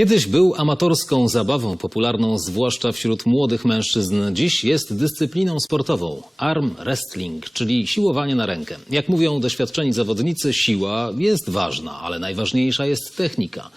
Kiedyś był amatorską zabawą popularną zwłaszcza wśród młodych mężczyzn. Dziś jest dyscypliną sportową. Arm wrestling, czyli siłowanie na rękę. Jak mówią doświadczeni zawodnicy, siła jest ważna, ale najważniejsza jest technika.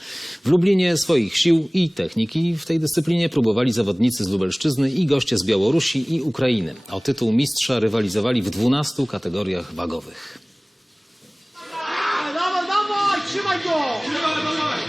W Lublinie swoich sił i techniki w tej dyscyplinie próbowali zawodnicy z Lubelszczyzny i goście z Białorusi i Ukrainy. O tytuł mistrza rywalizowali w 12 kategoriach wagowych. Dawaj, dawaj, trzymaj go!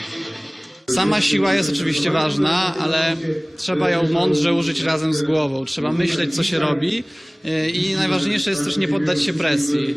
Sama siła jest oczywiście ważna, ale trzeba ją mądrze użyć razem z głową. Trzeba myśleć, co się robi yy, i najważniejsze jest też nie poddać się presji.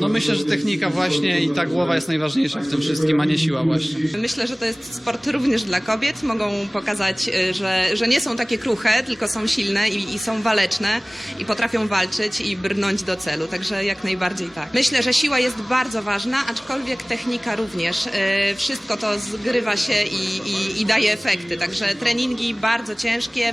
No myślę, że technika właśnie i ta głowa jest najważniejsza w tym wszystkim, a nie siła właśnie. Myślę, że to jest sport również dla kobiet. Mogą pokazać, y, że, że nie są takie kruche, tylko są silne i, i są waleczne i potrafią walczyć i brnąć do celu. Także jak najbardziej tak. Myślę, że siła jest bardzo ważna, aczkolwiek technika również. Y, Wszystko to zgrywa się i, i, i daje efekty. Także treningi bardzo ciężkie,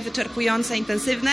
wyczerpujące, intensywne,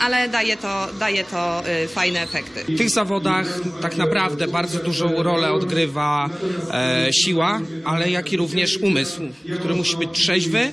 ale daje to, daje to y, fajne efekty. W tych zawodach tak naprawdę bardzo dużą rolę odgrywa e, siła, ale jak i również umysł, który musi być trzeźwy.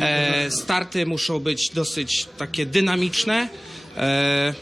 E, starty muszą być dosyć takie dynamiczne. E,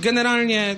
generalnie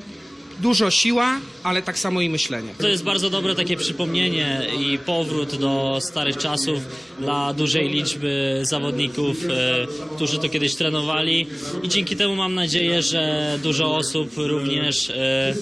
dużo siła, ale tak samo i myślenie. To jest bardzo dobre takie przypomnienie i powrót do starych czasów dla dużej liczby zawodników, e, którzy to kiedyś trenowali i dzięki temu mam nadzieję, że dużo osób również e,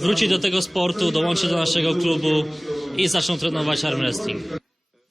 wróci do tego sportu, dołączy do naszego klubu i zaczną trenować arm wrestling.